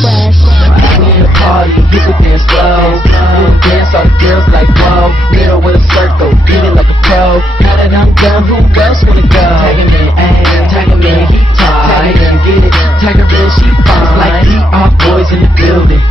fresh. We in the party, you can dance slow. You dance, all the girls like whoa. Middle with a circle, beat it like a pro. Now that I'm done, who else wanna go? Tagging me, ayy, tagging me, he tight. Get it, tag her in, she fine. Like we are boys in the building.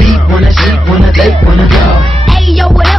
He wanna, she wanna, they wanna go. Hey yo, what up,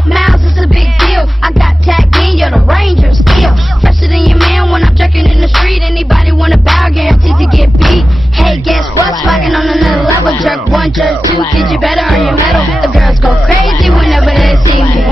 one, jerk two, did you better earn your medal? The girls go crazy whenever they see me.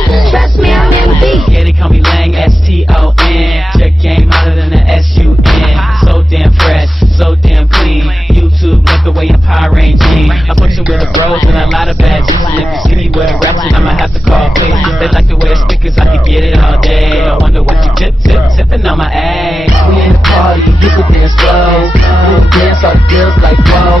Trust me, I'm MB. Yeah, they call me Lang, S-T-O-N. Check game hotter than the S-U-N. So damn fresh, so damn clean. YouTube, look the way I Power Ranging. I'm pushing with the bros and a lot of bad juices. If you see me with a ratchet, I'ma have to call please. They like the way I speak, cause I can get it all day. I wonder what you tip, tip, tipping on my ass. We in the party, you can dance slow. You can dance, all the girls like whoa.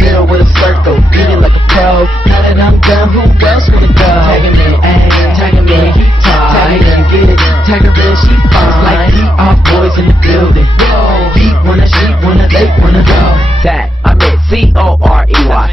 Middle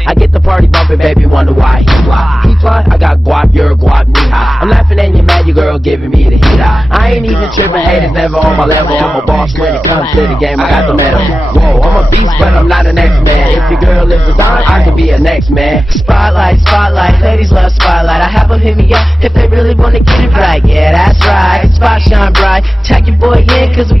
I get the party bumping, baby, wonder why he fly. He fly, I got guap, you're guap, me high. I'm laughing and you're mad, your girl giving me the heat. I ain't even tripping, haters never on my level. I'm a boss when it comes to the game, I got the medal. Whoa, I'm a beast, but I'm not an X-Man. If your girl is a dime, I can be a next man. Spotlight, spotlight, ladies love spotlight. I have them hit me up if they really wanna get it right. Yeah, that's right. Spot shine bright. Tag your boy in, cause we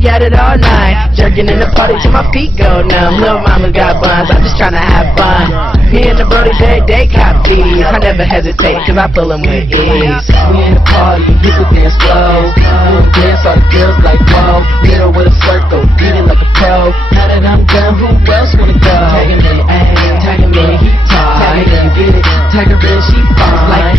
got it all night. Jerking in the party till my feet go numb. Little mama got buns, I'm just tryna have fun. Me and the brody, they, they these. I never hesitate, cause I pull them with ease. We in the party, you can dance slow. Can dance, all the girls like whoa. Middle with a circle, beat it like a pro. Now that I'm done, who else wanna go? Tagging me, ayy, tagging me, he tight. Get it, tag her in, she fine. Like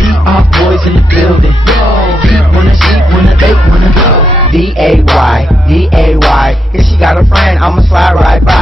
we are boys in the building. He wanna, wanna, wanna go. D-A-Y, D-A-Y. If she got a friend, I'ma slide right by,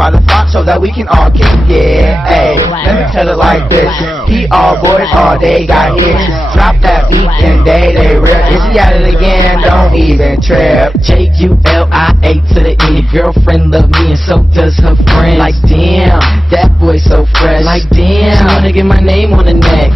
by the flock so that we can all kick, yeah. Hey, let me tell it like this. He all boys all day got hits. Drop that beat and they, they rip. If he at it again, don't even trip. J-U-L-I-A to the E. Girlfriend love me and so does her friend. Like damn, that boy so fresh. Like damn, she wanna get my name on the neck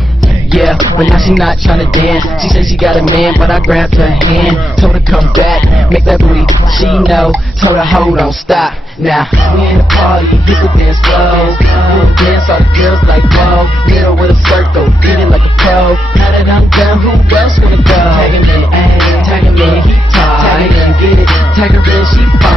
yeah but now she not tryna dance. She say she got a man but I grabbed her hand. Told her come back, make that booty She know, told her hold on stop Now. We in the party, hit the dance floor We'll dance all the girls like whoa. Hit her with a circle, did it like a pro. Now that I'm done, who else gonna go? Tagging me, ayy, tagging me, he talk. Tagging get it, tag her in, she fine.